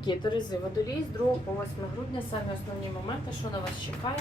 Близнюки, Терези, водолій з 2 по 8 грудня. Самі основні моменти, що на вас чекає.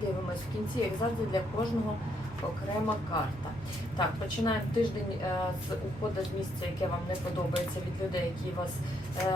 Дивимось в кінці, як завжди, для кожного окрема карта. Так, починаємо тиждень е, з уходу з місця, яке вам не подобається, від людей, які вас е,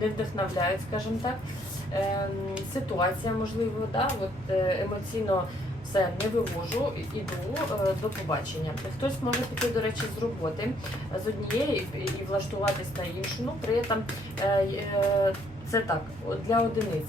не вдохновляють, скажімо так. Е, ситуація, можливо, да, от, е, емоційно все не вивожу, іду е, до побачення. Хтось може піти, до речі, з роботи з однієї і- влаштуватись на іншу. Ну, при этом е, е, це так, для одиниць.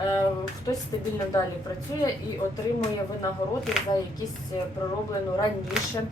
Е, Хтось стабільно далі працює і отримує винагороди за якісь е, пророблену раніше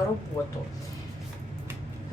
роботу.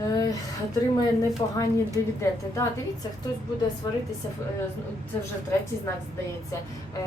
Е, Отримує непогані дивіденди. Да, дивіться, хтось буде сваритися, е, це вже третій знак, здається, е,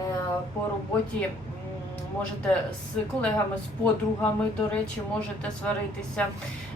по роботі. Можете з колегами, з подругами, до речі, можете сваритися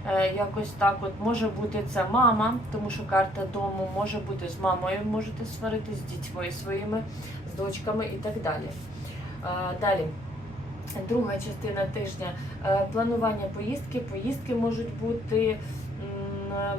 е, якось так. От може бути це мама, тому що карта дому, може бути з мамою, можете сваритися з дітьми своїми, з дочками і так далі. Е, Далі. Друга частина тижня е, планування поїздки. Поїздки можуть бути е,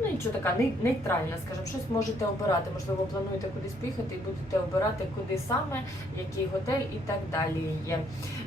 ну, і нічого така, ней- нейтральна, скажімо, щось можете обирати. Можливо, плануєте кудись поїхати і будете обирати, куди саме, який готель і так далі є.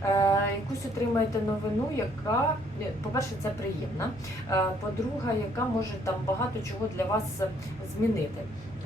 Е, якусь отримаєте новину, яка, е, по-перше, це приємна. Е, по-друге, яка може там багато чого для вас змінити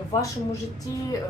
в вашому житті. е,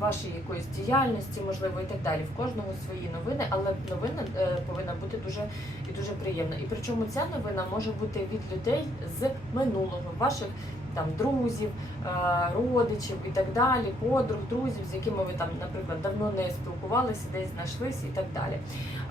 Вашій якоїсь діяльності, можливо, і так далі. В кожного свої новини, але новина е, повинна бути дуже і дуже приємна. І причому ця новина може бути від людей з минулого, ваших там друзів, е, родичів і так далі, подруг, друзів, з якими ви там, наприклад, давно не спілкувалися, десь знайшлися і так далі.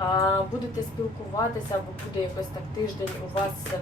Е, Будете спілкуватися, або буде якось так тиждень у вас е,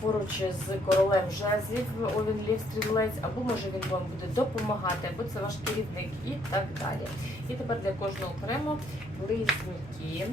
поруч з королем жезлів, Овін Лів Стрілець, або може він вам буде допомагати, або це ваш керівник і так далі. І тепер для кожного окремо близнюки,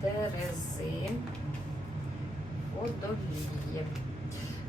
терези, водолії.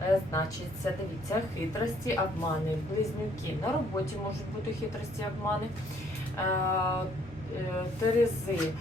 Е, Значить, це дивіться, хитрості, обмани, близнюки. На роботі можуть бути хитрості, обмани, Е, е, терези.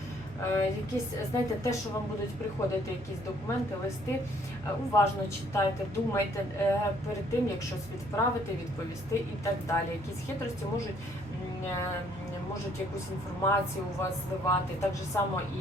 Якісь, знаєте, те, що вам будуть приходити, якісь документи, листи, уважно читайте, думайте перед тим, як щось відправити, відповісти і так далі. Якісь хитрості можуть, можуть якусь інформацію у вас зливати, так же само і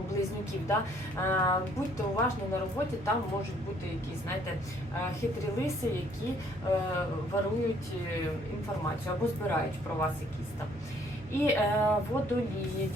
близнюків. Да? Е, Будьте уважні на роботі, там можуть бути якісь, знаєте, е, хитрі лиси, які е, варують інформацію або збирають про вас якісь там. І водолії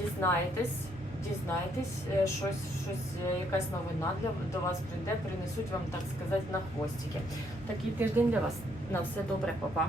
дізнаєтесь, е, щось, щось, якась новина для до вас прийде, принесуть вам, так сказати, на хвостики. Такий тиждень для вас. На все добре, папа.